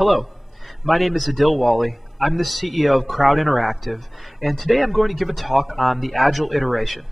Hello, my name is Adil Wali. I'm the CEO of Crowd Interactive, and today I'm going to give a talk on the Agile iteration.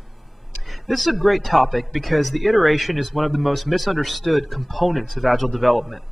This is a great topic because the iteration is one of the most misunderstood components of Agile development.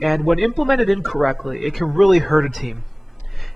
And when implemented incorrectly, it can really hurt a team.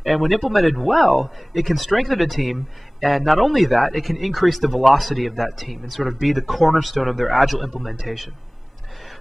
And when implemented well, it can strengthen a team, and not only that, it can increase the velocity of that team and sort of be the cornerstone of their Agile implementation.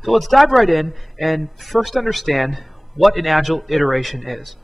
So let's dive right in and first understand what an Agile iteration is.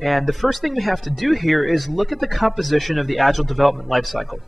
And the first thing we have to do here is look at the composition of the Agile development lifecycle.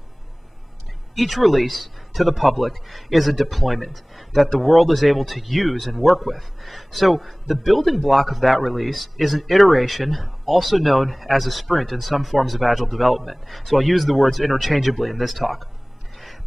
Each release to the public is a deployment that the world is able to use and work with. So the building block of that release is an iteration, also known as a sprint in some forms of Agile development. So I'll use the words interchangeably in this talk.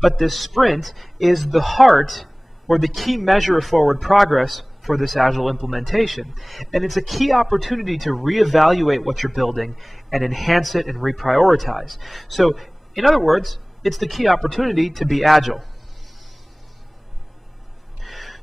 But this sprint is the heart or the key measure of forward progress for this Agile implementation. And it's a key opportunity to reevaluate what you're building and enhance it and reprioritize. So, in other words, it's the key opportunity to be Agile.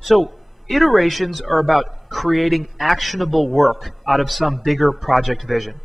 So, iterations are about creating actionable work out of some bigger project vision.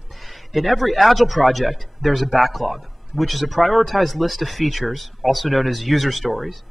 In every Agile project, there's a backlog, which is a prioritized list of features, also known as user stories,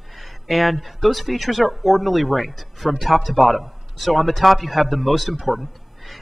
and those features are ordinally ranked from top to bottom. So on the top you have the most important,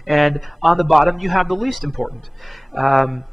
and on the bottom you have the least important. Um,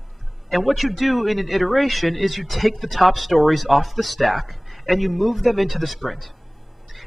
and what you do in an iteration is you take the top stories off the stack and you move them into the sprint.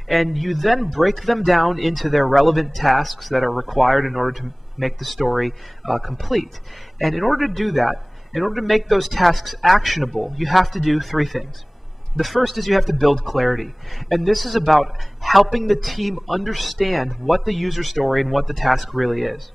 And you then break them down into their relevant tasks that are required in order to make the story uh, complete. And in order to do that, in order to make those tasks actionable, you have to do three things. The first is you have to build clarity. And this is about helping the team understand what the user story and what the task really is.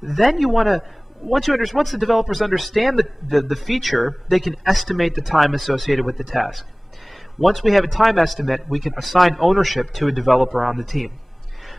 Then you want to once you understand, once the developers understand the, the, the feature, they can estimate the time associated with the task. Once we have a time estimate, we can assign ownership to a developer on the team.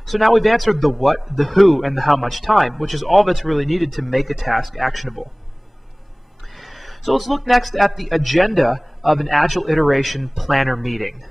So now we've answered the what, the who, and the how much time, which is all that's really needed to make a task actionable. So let's look next at the agenda of an Agile Iteration Planner meeting.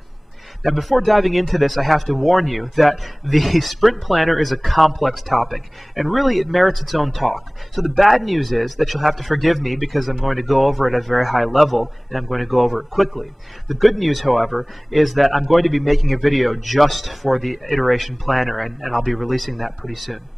Now, before diving into this, I have to warn you that the sprint planner is a complex topic, and really it merits its own talk. So the bad news is that you'll have to forgive me because I'm going to go over it at a very high level, and I'm going to go over it quickly. The good news, however, is that I'm going to be making a video just for the iteration planner, and, and I'll be releasing that pretty soon.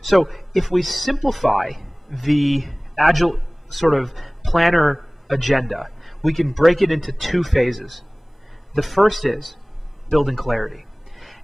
So if we simplify the Agile sort of planner agenda, we can break it into two phases. The first is building clarity.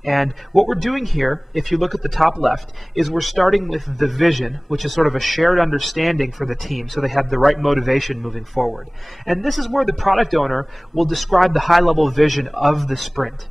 And what we're doing here, if you look at the top left, is we're starting with the vision, which is sort of a shared understanding for the team so they have the right motivation moving forward. And this is where the product owner will describe the high level vision of the sprint.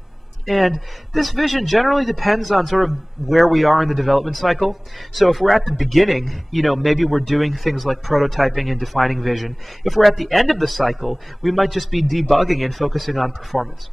And this vision generally depends on sort of where we are in the development cycle. So if we're at the beginning, you know, maybe we're doing things like prototyping and defining vision. If we're at the end of the cycle, we might just be debugging and focusing on performance.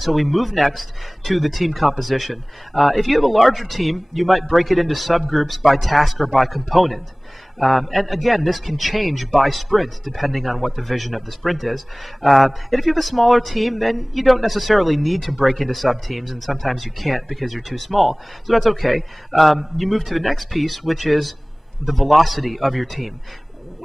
So we move next to the team composition. Uh, if you have a larger team, you might break it into subgroups by task or by component. Um, and again, this can change by sprint depending on what the vision of the sprint is. Uh, and if you have a smaller team, then you don't necessarily need to break into sub teams, and sometimes you can't because you're too small. So that's okay. Um, you move to the next piece, which is the velocity of your team.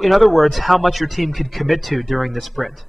In other words, how much your team could commit to during the sprint.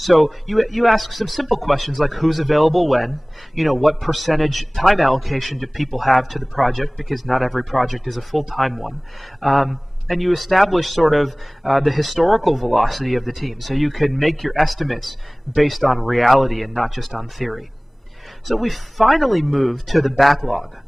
So you, you ask some simple questions like who's available when, you know, what percentage time allocation do people have to the project because not every project is a full-time one. Um, and you establish sort of uh, the historical velocity of the team. So you can make your estimates based on reality and not just on theory. So we finally moved to the backlog.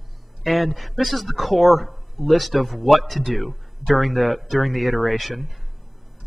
And this is the core list of what to do during the during the iteration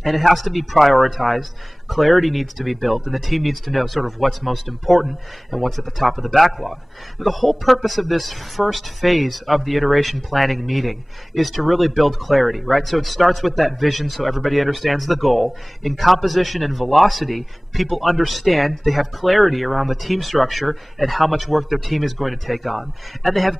and it has to be prioritized. Clarity needs to be built, and the team needs to know sort of what's most important and what's at the top of the backlog. The whole purpose of this first phase of the iteration planning meeting is to really build clarity, right? So it starts with that vision so everybody understands the goal. In composition and velocity, people understand, they have clarity around the team structure and how much work their team is going to take on. And they have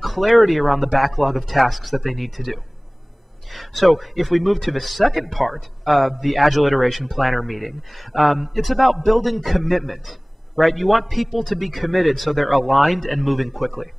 clarity around the backlog of tasks that they need to do. So if we move to the second part of the Agile Iteration Planner meeting, um, it's about building commitment, right? You want people to be committed so they're aligned and moving quickly.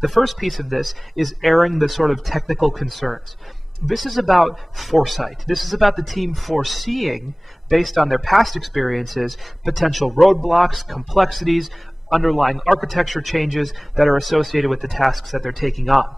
The first piece of this is airing the sort of technical concerns. This is about foresight. This is about the team foreseeing, based on their past experiences, potential roadblocks, complexities, underlying architecture changes that are associated with the tasks that they're taking on.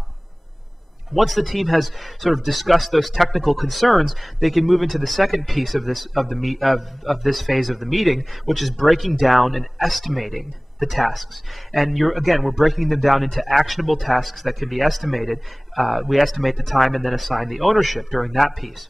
Once the team has sort of discussed those technical concerns, they can move into the second piece of this of the meet of, of this phase of the meeting, which is breaking down and estimating the tasks. And you're again, we're breaking them down into actionable tasks that can be estimated. Uh, we estimate the time and then assign the ownership during that piece.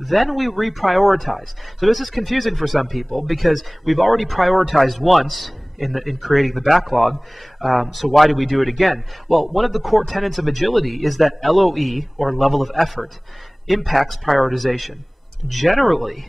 Then we reprioritize. So this is confusing for some people because we've already prioritized once in, the, in creating the backlog. Um, so why do we do it again? Well, one of the core tenets of agility is that LOE, or level of effort, impacts prioritization. Generally,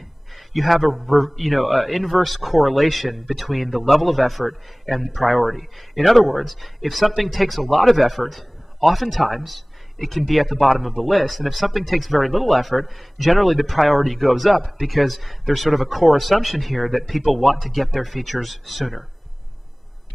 you have a you know a inverse correlation between the level of effort and priority. In other words, if something takes a lot of effort, oftentimes it can be at the bottom of the list. And if something takes very little effort, generally the priority goes up because there's sort of a core assumption here that people want to get their features sooner.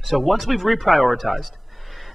So once we've reprioritized,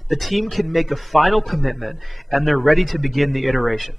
the team can make a final commitment and they're ready to begin the iteration.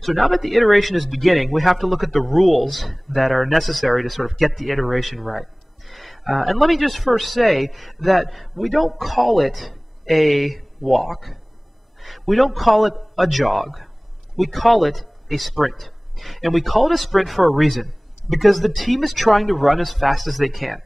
So now that the iteration is beginning, we have to look at the rules that are necessary to sort of get the iteration right. Uh, and let me just first say that we don't call it a walk. We don't call it a jog. We call it a sprint. And we call it a sprint for a reason, because the team is trying to run as fast as they can.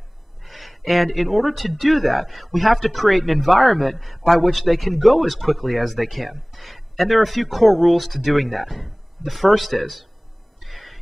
And in order to do that, we have to create an environment by which they can go as quickly as they can. And there are a few core rules to doing that. The first is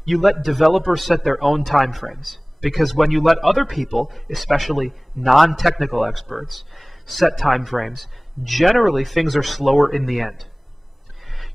you let developers set their own timeframes. Because when you let other people, especially non technical experts, set timeframes, generally things are slower in the end.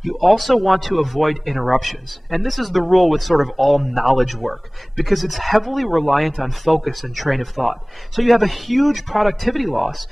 You also want to avoid interruptions. And this is the rule with sort of all knowledge work because it's heavily reliant on focus and train of thought. So you have a huge productivity loss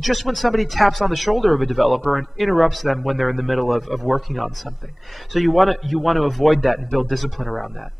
just when somebody taps on the shoulder of a developer and interrupts them when they're in the middle of, of working on something. So you want to you want to avoid that and build discipline around that.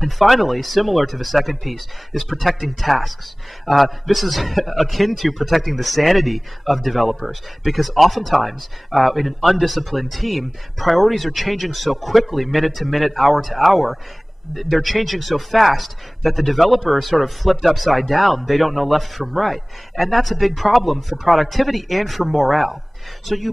And finally, similar to the second piece, is protecting tasks. Uh, this is akin to protecting the sanity of developers because oftentimes uh, in an undisciplined team, priorities are changing so quickly, minute to minute, hour to hour, they're changing so fast that the developer is sort of flipped upside down. They don't know left from right. And that's a big problem for productivity and for morale. So you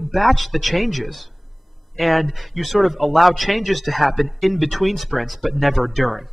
batch the changes and you sort of allow changes to happen in between sprints but never during.